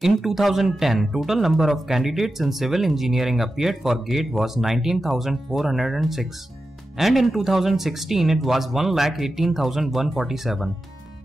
In 2010, total number of candidates in civil engineering appeared for GATE was 19,406 and in 2016 it was 1,18,147.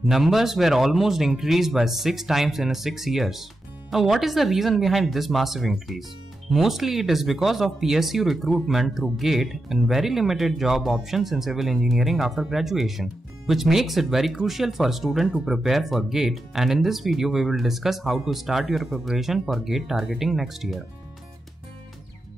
Numbers were almost increased by 6 times in 6 years. Now what is the reason behind this massive increase? Mostly it is because of PSU recruitment through GATE and very limited job options in civil engineering after graduation, which makes it very crucial for a student to prepare for GATE and in this video we will discuss how to start your preparation for GATE targeting next year.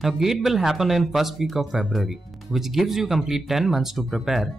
Now GATE will happen in first week of February, which gives you complete 10 months to prepare.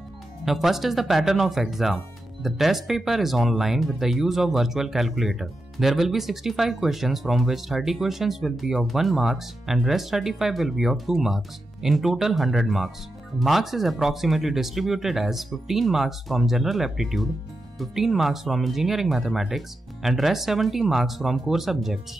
Now first is the pattern of exam. The test paper is online with the use of virtual calculator. There will be 65 questions from which 30 questions will be of 1 marks and rest 35 will be of 2 marks. In total 100 marks. Marks is approximately distributed as 15 marks from general aptitude, 15 marks from engineering mathematics and rest 70 marks from core subjects.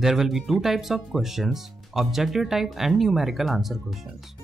There will be two types of questions, objective type and numerical answer questions.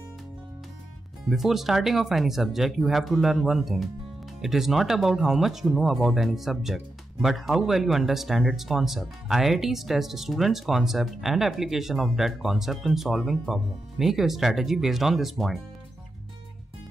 Before starting off any subject, you have to learn one thing, it is not about how much you know about any subject, but how well you understand its concept. IITs test students' concept and application of that concept in solving problems. Make your strategy based on this point.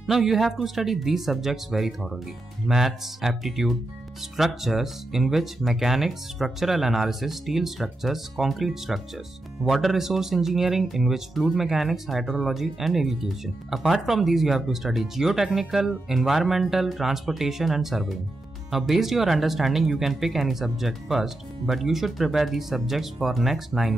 Now you have to study these subjects very thoroughly. Maths, aptitude, structures in which mechanics, structural analysis, steel structures, concrete structures, water resource engineering in which fluid mechanics, hydrology and irrigation. Apart from these you have to study geotechnical, environmental, transportation and surveying. Now based your understanding you can pick any subject first but you should prepare these subjects for next 9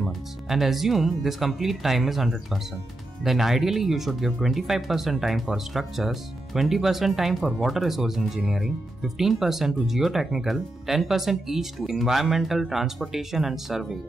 months and assume this complete time is 100%. Then ideally you should give 25% time for structures, 20% time for water resource engineering, 15% to geotechnical, 10% each to environmental, transportation and survey,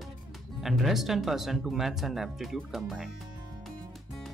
and rest 10% to maths and aptitude combined.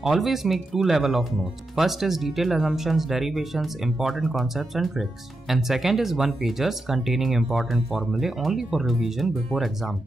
Always make two level of notes. First is detailed assumptions, derivations, important concepts and tricks. And second is one pagers containing important formulae only for revision before exam.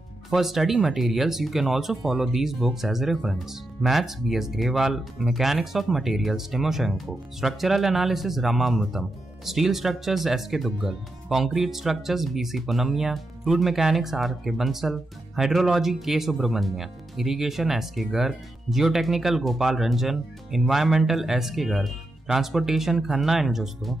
For study materials, you can also follow these books as a reference. Maths B.S. Grewal, Mechanics of Materials Timoshenko, Structural Analysis Ramamrutam, Steel Structures S.K. Duggal, Concrete Structures B.C. Punamia, Fluid Mechanics R.K. Bansal, Hydrology K. Subramanya, Irrigation S.K. Garg, Geotechnical Gopal Ranjan, Environmental S.K. Garg, Transportation Khanna and Justo,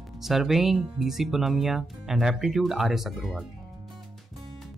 Surveying B.C. Punamia, and Aptitude R.S. Agrawal.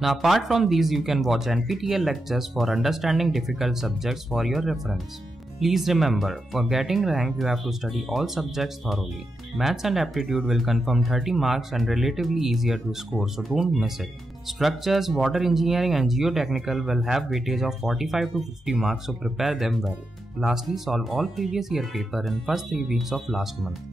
Now apart from these you can watch NPTEL lectures for understanding difficult subjects for your reference. Please remember, for getting rank you have to study all subjects thoroughly. Maths and aptitude will confirm 30 marks and relatively easier to score so don't miss it. Structures, water engineering and geotechnical will have weightage of 45 to 50 marks so prepare them well. Lastly, solve all previous year paper in first 3 weeks of last month.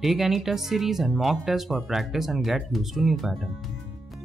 Take any test series and mock test for practice and get used to new pattern.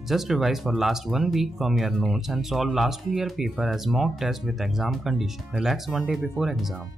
Just revise for last one week from your notes and solve last two year paper as mock test with exam condition. Relax one day before exam.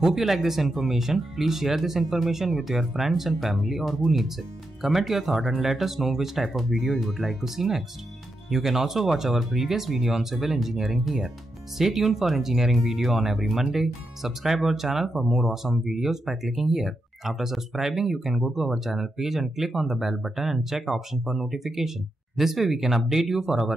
Hope you like this information. Please share this information with your friends and family or who needs it. Comment your thought and let us know which type of video you would like to see next. You can also watch our previous video on civil engineering here. Stay tuned for engineering video on every Monday. Subscribe our channel for more awesome videos by clicking here. After subscribing, you can go to our channel page and click on the bell button and check option for notification. This way we can update you for our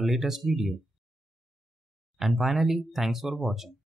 latest video. And finally, thanks for watching.